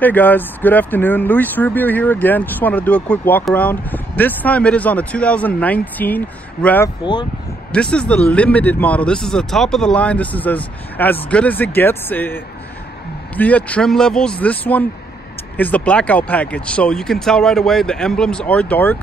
Hey guys, good afternoon. Luis Rubio here again. Just wanted to do a quick walk around. This time it is on a 2019 RAV4. This is the limited model. This is the top of the line. This is as, as good as it gets. It, eh, via trim levels, this one is the blackout package. So you can tell right away the emblems are dark.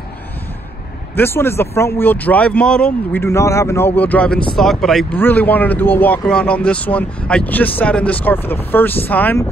This one is the front wheel drive model. We do not have an all wheel drive in stock, but I really wanted to do a walk around on this one. I just sat in this car for the first time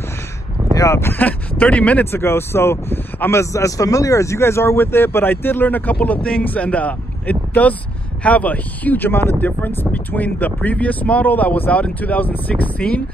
yeah 30 minutes ago so i'm as, as familiar as you guys are with it but i did learn a couple of things and uh, it does have a huge amount of difference between the previous model that was out in 2016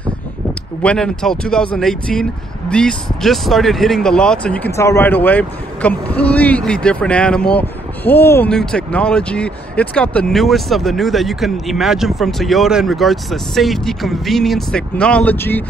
went until 2018 these just started hitting the lots and you can tell right away completely different animal whole new technology. It's got the newest of the new that you can imagine from toyota in regards to safety convenience technology.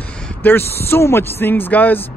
There's so much things guys.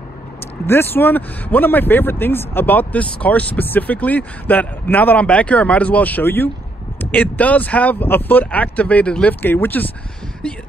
This one one of my favorite things about this car specifically that now that i'm back here i might as well show you. It does have a foot activated liftgate which is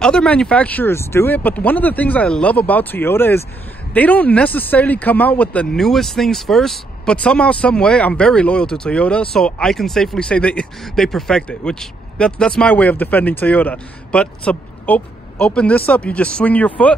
other manufacturers do it but one of the things i love about toyota is they don't necessarily come out with the newest things first but somehow some way i'm very loyal to toyota so i can safely say they they perfect it which that, that's my way of defending toyota. But to op open this up you just swing your foot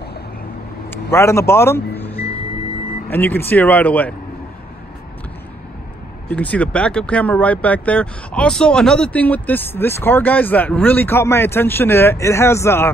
right on the bottom and you can see it right away you can see the backup camera right back there. Also another thing with this this car guys that really caught my attention it, it has a uh,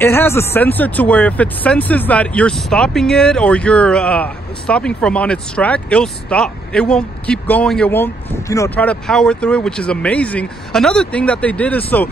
it has a sensor to where if it senses that you're stopping it or you're uh, stopping from on its track it'll stop. It won't keep going. It won't you know try to power through it which is amazing. Another thing that they did is so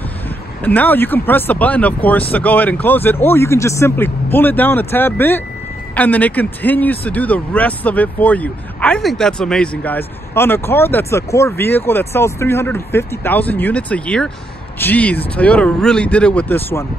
now you can press the button of course to go ahead and close it or you can just simply pull it down a tad bit and then it continues to do the rest of it for you. I think that's amazing, guys. On a car that's a core vehicle that sells 350,000 units a year, geez, Toyota really did it with this one.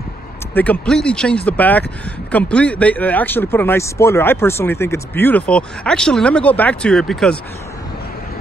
They completely changed the back. Complete. They, they actually put a nice spoiler. I personally think it's beautiful. Actually, let me go back to it because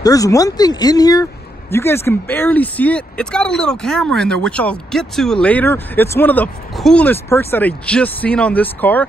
there's one thing in here you guys can barely see it. It's got a little camera in there, which I'll get to later. It's one of the coolest perks that I just seen on this car.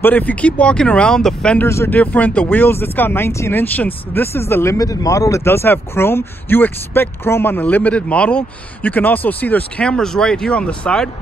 But if you keep walking around, the fenders are different, the wheels, it's got 19 inch and this is the limited model. It does have chrome. You expect chrome on a limited model. You can also see there's cameras right here on the side.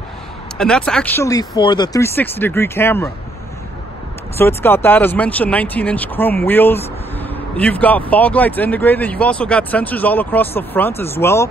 And that's actually for the 360 degree camera. So it's got that, as mentioned, 19 inch chrome wheels. You've got fog lights integrated. You've also got sensors all across the front as well.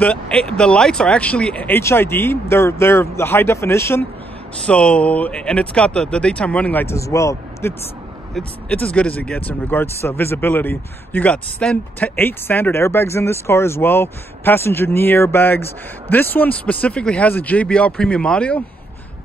The, eh, the lights are actually HID. They're, they're the high definition so, and it's got the, the daytime running lights as well. It's it's it's as good as it gets in regards to visibility. You got stand, eight standard airbags in this car as well, passenger knee airbags. This one specifically has a JBL premium audio,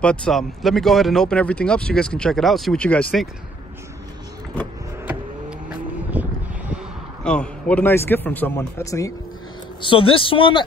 but um, let me go ahead and open everything up so you guys can check it out, see what you guys think. Oh, what a nice gift from someone. That's neat. So this one,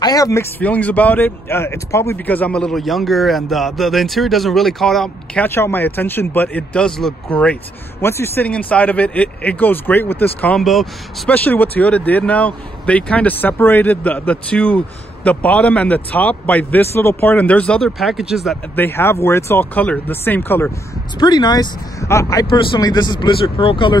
I have mixed feelings about it. Uh, it's probably because I'm a little younger and uh, the, the interior doesn't really caught out, catch out my attention, but it does look great. Once you're sitting inside of it, it, it goes great with this combo, especially what Toyota did now. They kind of separated the, the two the bottom and the top by this little part and there's other packages that they have where it's all color the same color it's pretty nice i personally this is blizzard pearl color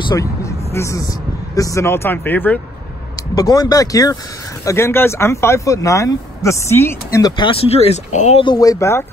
so this is this is an all-time favorite but going back here, again, guys, I'm five foot nine. The seat in the passenger is all the way back.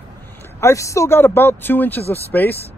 I've still got about two inches of space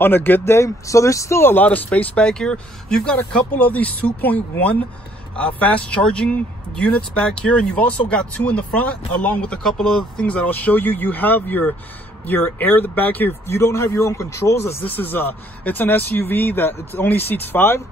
on a good day. So there's still a lot of space back here. You've got a couple of these 2.1 uh, fast charging units back here. And you've also got two in the front, along with a couple of things that I'll show you. You have your your air back here. You don't have your own controls as this is a, it's an SUV that only seats five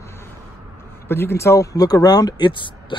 but you can tell, look around, it's,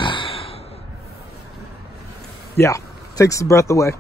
yeah, takes the breath away.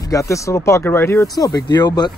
You got this little pocket right here. It's no big deal, but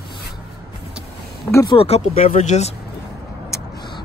good for a couple beverages.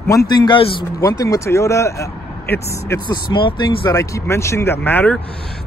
One thing, guys, one thing with Toyota, uh, it's it's the small things that I keep mentioning that matter.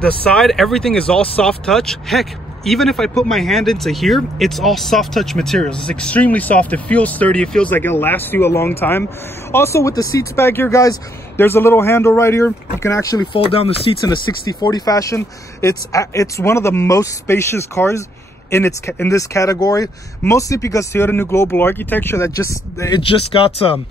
The side, everything is all soft touch. Heck, even if I put my hand into here, it's all soft touch materials. It's extremely soft. It feels sturdy. It feels like it'll last you a long time. Also with the seats back here, guys, there's a little handle right here. You can actually fold down the seats in a 60-40 fashion. It's, it's one of the most spacious cars in its in this category, mostly because Toyota New Global Architecture that just it just got um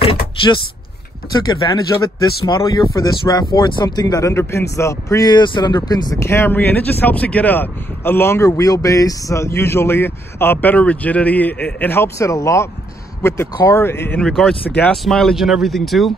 it just took advantage of it this model year for this RAV4. It's something that underpins the Prius, it underpins the Camry, and it just helps it get a, a longer wheelbase, uh, usually, uh, better rigidity. It, it helps it a lot with the car in regards to gas mileage and everything too.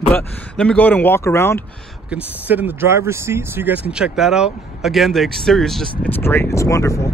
But let me go ahead and walk around. I can sit in the driver's seat so you guys can check that out. Again, the exterior is just, it's great. It's wonderful.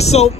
So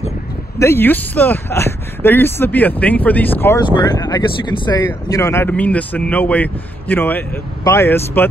they used to, there used to be a thing for these cars where I guess you can say, you know, and I don't mean this in no way, you know, bias, but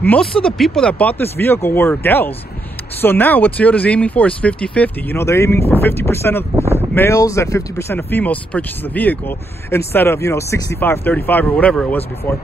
most of the people that bought this vehicle were gals. So now what Toyota's aiming for is 50-50. You know, they're aiming for 50% of males and 50% of females to purchase the vehicle instead of, you know, 65-35 or whatever it was before.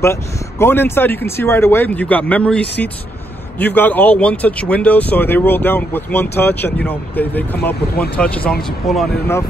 But going inside, you can see right away, you've got memory seats. You've got all one-touch windows, so they roll down with one touch and, you know, they, they come up with one touch as long as you pull on it enough.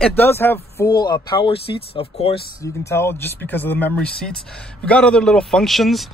It does have full uh, power seats, of course, you can tell just because of the memory seats. We've got other little functions.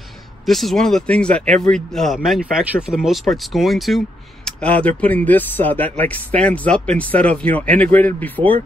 This is one of the things that every uh, manufacturer for the most part is going to. Uh, they're putting this uh, that like stands up instead of you know integrated before.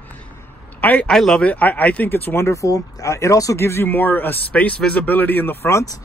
I i love it. I, I think it's wonderful. Uh, it also gives you more uh, space visibility in the front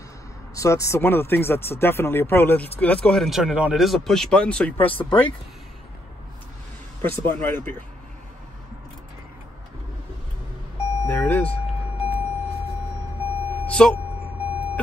so that's one of the things that's definitely a pro. Let's, let's go ahead and turn it on. It is a push button so you press the brake. Press the button right up here. There it is. So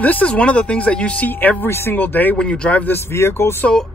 this is one of the things that you see every single day when you drive this vehicle. So,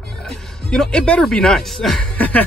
you know, it better be nice.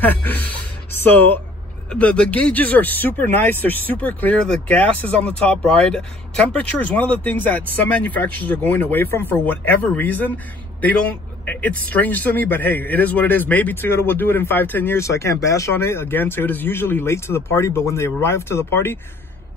so the, the gauges are super nice. They're super clear. The gas is on the top right. Temperature is one of the things that some manufacturers are going away from for whatever reason. They don't, it's strange to me, but hey, it is what it is. Maybe Toyota will do it in five ten years, so I can't bash on it. Again, Toyota's usually late to the party, but when they arrive to the party,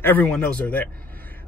everyone knows they're there.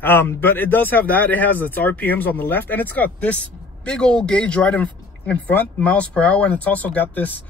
Um, but it does have that. It has its RPMs on the left and it's got this big old gauge right in, in front, miles per hour. And it's also got this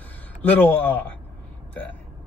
little, uh,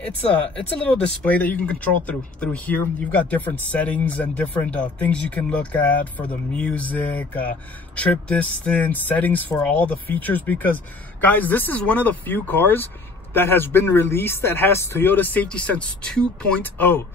it's a, it's a little display that you can control through, through here. You've got different settings and different uh, things you can look at for the music, uh, trip distance, settings for all the features. Because guys, this is one of the few cars that has been released that has Toyota Safety Sense 2.0.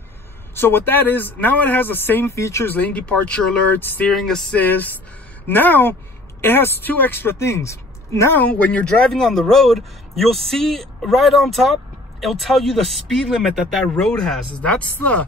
So what that is, now it has the same features, lane departure alert, steering assist. Now it has two extra things. Now, when you're driving on the road, you'll see right on top, it'll tell you the speed limit that that road has. That's the,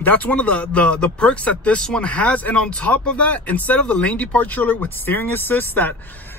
that's one of the, the, the perks that this one has. And on top of that, instead of the lane departure alert with steering assist that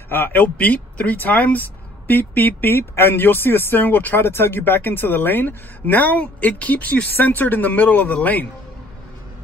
uh, it'll beep three times, beep, beep, beep, and you'll see the steering wheel try to tug you back into the lane. Now it keeps you centered in the middle of the lane.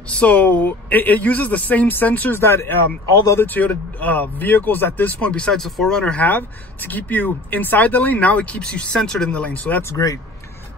So it, it uses the same sensors that um, all the other Toyota uh, vehicles at this point, besides the 4Runner, have to keep you inside the lane. Now it keeps you centered in the lane, so that's great.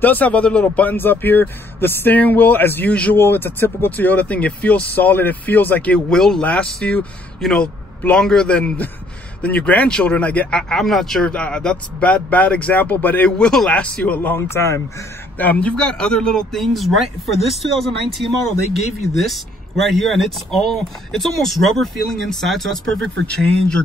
Does have other little buttons up here. The steering wheel, as usual, it's a typical Toyota thing. It feels solid. It feels like it will last you, you know, longer than than your grandchildren. I get, I, am not sure. Uh, that's bad, bad example, but it will last you a long time. Um, you've got other little things, right? For this 2019 model, they gave you this right here and it's all it's almost rubber feeling inside so that's perfect for change or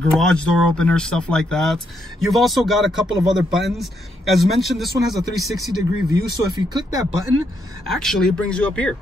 garage door opener stuff like that you've also got a couple of other buttons as mentioned this one has a 360 degree view so if you click that button actually it brings you up here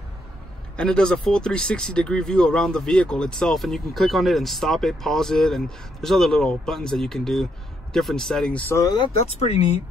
and it does a full 360 degree view around the vehicle itself and you can click on it and stop it pause it and there's other little buttons that you can do different settings. So that, that's pretty neat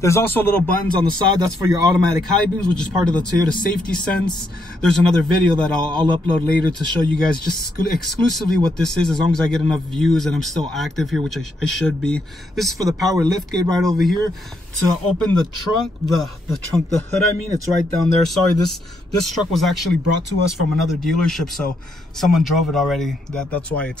there's also little buttons on the side. That's for your automatic high beams, which is part of the Toyota Safety Sense. There's another video that I'll, I'll upload later to show you guys just exclusively what this is, as long as I get enough views and I'm still active here, which I, I should be. This is for the power lift gate right over here. To open the trunk, the, the trunk, the hood, I mean, it's right down there. Sorry, this this truck was actually brought to us from another dealership, so someone drove it already. That That's why it's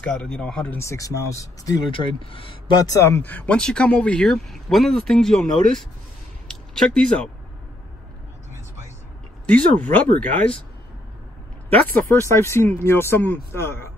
got, you know, 106 miles. It's dealer trade. But um, once you come over here, one of the things you'll notice, check these out. These are rubber, guys. That's the first I've seen, you know, some uh,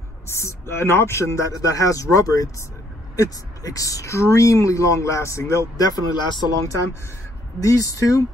an option that that has rubber. It's it's extremely long lasting. They'll definitely last a long time. These two,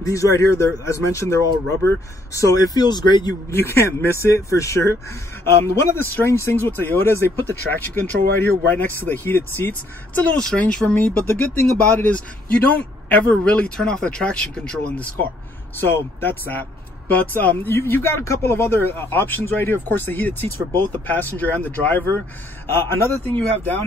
these right here they're as mentioned they're all rubber. So it feels great. You you can't miss it for sure. Um, one of the strange things with toyota is they put the traction control right here right next to the heated seats. It's a little strange for me but the good thing about it is you don't ever really turn off the traction control in this car. So that's that but um, you, have got a couple of other uh, options right here. Of course, the heated seats for both the passenger and the driver. Uh, another thing you have down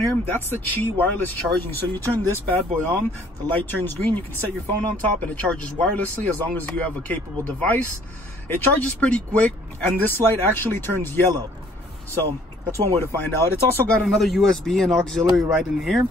here, that's the Qi wireless charging. So you turn this bad boy on, the light turns green. You can set your phone on top and it charges wirelessly as long as you have a capable device. It charges pretty quick and this light actually turns yellow. So that's one way to find out. It's also got another USB and auxiliary right in here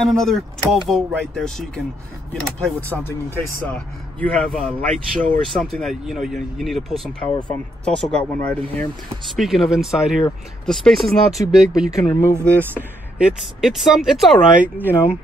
and another 12 volt right there so you can, you know, play with something in case uh, you have a light show or something that you know you, you need to pull some power from. It's also got one right in here. Speaking of inside here the space is not too big but you can remove this. It's it's some it's all right you know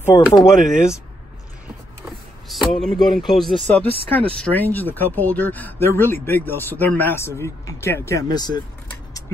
for for what it is. So let me go ahead and close this up. This is kind of strange the cup holder. They're really big though so they're massive. You can't can't miss it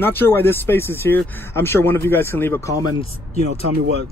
not sure why this space is here. I'm sure one of you guys can leave a comment, you know, tell me what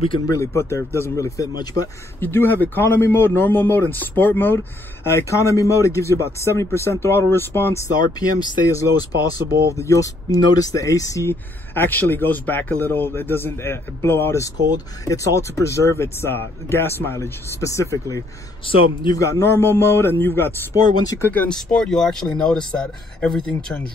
we can really put there. It doesn't really fit much, but you do have economy mode, normal mode, and sport mode. Uh, economy mode, it gives you about 70% throttle response. The RPM stay as low as possible. You'll notice the AC actually goes back a little. It doesn't uh, blow out as cold. It's all to preserve its uh, gas mileage specifically. So you've got normal mode and you've got sport. Once you click it in sport, you'll actually notice that everything turns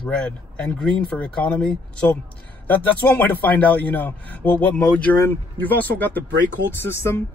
red and green for economy. So that, that's one way to find out, you know, what, what mode you're in. You've also got the brake hold system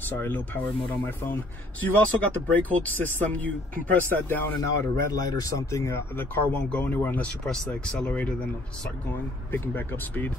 sorry low power mode on my phone so you've also got the brake hold system you can press that down and now at a red light or something uh, the car won't go anywhere unless you press the accelerator then it'll start going picking back up speed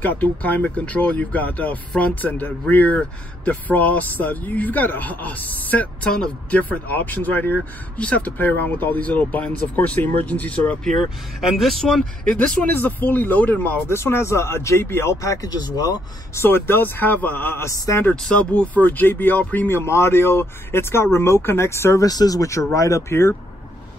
got dual climate control you've got uh, front and rear defrost uh, you've got a, a, set ton of different options right here. You just have to play around with all these little buttons. Of course the emergencies are up here. And this one this one is the fully loaded model. This one has a, a jbl package as well. So it does have a, a standard subwoofer jbl premium audio. It's got remote connect services which are right up here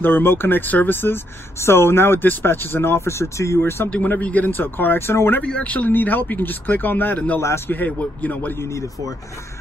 the remote connect services. So now it dispatches an officer to you or something whenever you get into a car accident or whenever you actually need help, you can just click on that and they'll ask you, hey, what, you know, what do you need it for?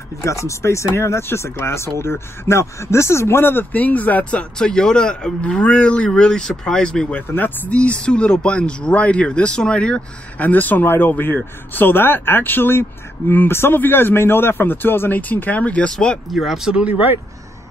You've got some space in here and that's just a glass holder. Now, this is one of the things that uh, Toyota really, really surprised me with. And that's these two little buttons right here. This one right here and this one right over here. So that actually, mm, some of you guys may know that from the 2018 Camry. Guess what? You're absolutely right.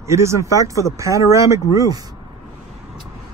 It is in fact for the panoramic roof.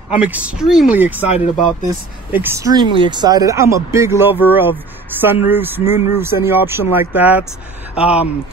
I'm extremely excited about this. Extremely excited. I'm a big lover of sunroofs, moonroofs, any option like that. Um,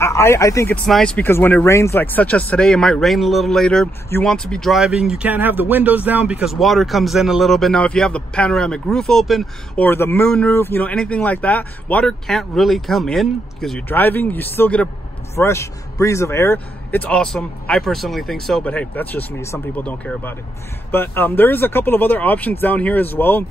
I, I, think it's nice because when it rains like such as today, it might rain a little later. You want to be driving, you can't have the windows down because water comes in a little bit. Now, if you have the panoramic roof open or the moonroof, you know, anything like that, water can't really come in because you're driving. You still get a fresh breeze of air. It's awesome. I personally think so but hey that's just me. Some people don't care about it. But um, there is a couple of other options down here as well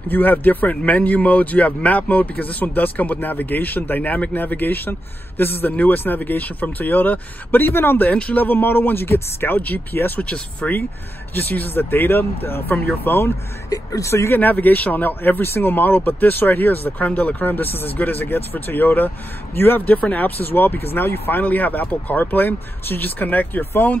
you have different menu modes. You have map mode because this one does come with navigation dynamic navigation. This is the newest navigation from toyota. But even on the entry level model ones you get scout gps which is free. It just uses the data uh, from your phone. It, so you get navigation on every single model but this right here is the creme de la creme. This is as good as it gets for toyota. You have different apps as well because now you finally have apple carplay. So you just connect your phone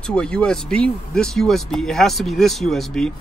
to a usb this usb it has to be this usb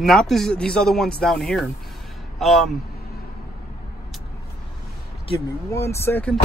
not this, these other ones down here um, give me one second.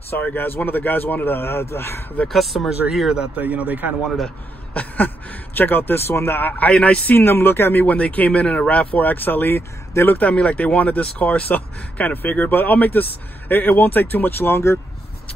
Sorry guys, one of the guys wanted to, uh, the, the, customers are here that, the, you know, they kind of wanted to check out this one. That I, and I seen them look at me when they came in in a RAV4 XLE. They looked at me like they wanted this car, so kind of figured, but I'll make this, it, it won't take too much longer.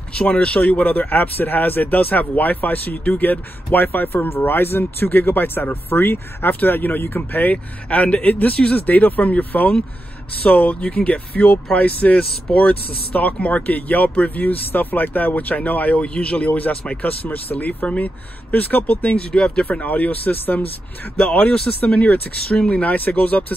Just wanted to show you what other apps it has. It does have Wi-Fi, so you do get Wi-Fi from Verizon, two gigabytes that are free. After that, you know, you can pay. And it, this uses data from your phone. So you can get fuel prices, sports, the stock market, Yelp reviews, stuff like that, which I know I usually always ask my customers to leave for me. There's a couple things. You do have different audio systems. The audio system in here, it's extremely nice. It goes up to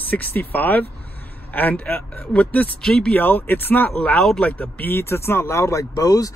65 and uh, with this JBL, it's not loud like the Beats, it's not loud like Bose,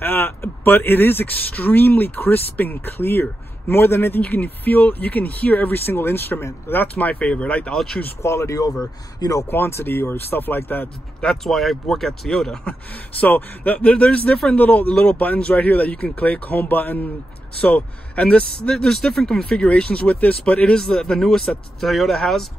uh, but it is extremely crisp and clear. more than anything, you can feel, you can hear every single instrument. That's my favorite. I, will choose quality over, you know, quantity or stuff like that. That's why I work at Toyota. so th there's different little little buttons right here that you can click, home button. So, and this, there's different configurations with this, but it is the, the newest that Toyota has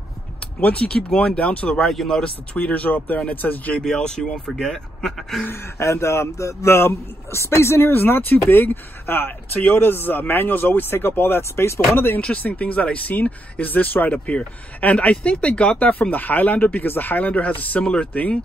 once you keep going down to the right, you'll notice the tweeters are up there and it says JBL, so you won't forget. and um, the, the, space in here is not too big. Uh, Toyota's uh, manuals always take up all that space, but one of the interesting things that I've seen is this right up here. And I think they got that from the Highlander because the Highlander has a similar thing.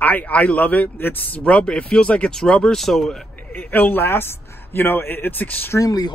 I, I love it. It's rubber. It feels like it's rubber, so it'll last. You know, it's extremely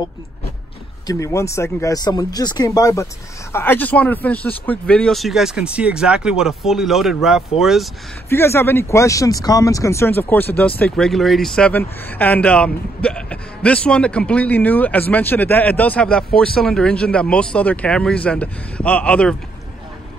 give me one second guys. Someone just came by but i just wanted to finish this quick video so you guys can see exactly what a fully loaded rav4 is. If you guys have any questions comments concerns of course it does take regular 87 and um, th this one completely new. As mentioned it, it does have that four cylinder engine that most other camrys and uh, other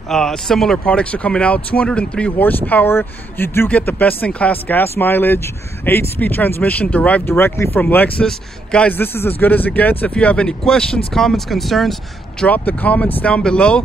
uh, similar products are coming out. 203 horsepower. You do get the best in class gas mileage eight speed transmission derived directly from lexus. Guys this is as good as it gets. If you have any questions comments concerns drop the comments down below.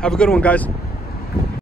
Have a good one guys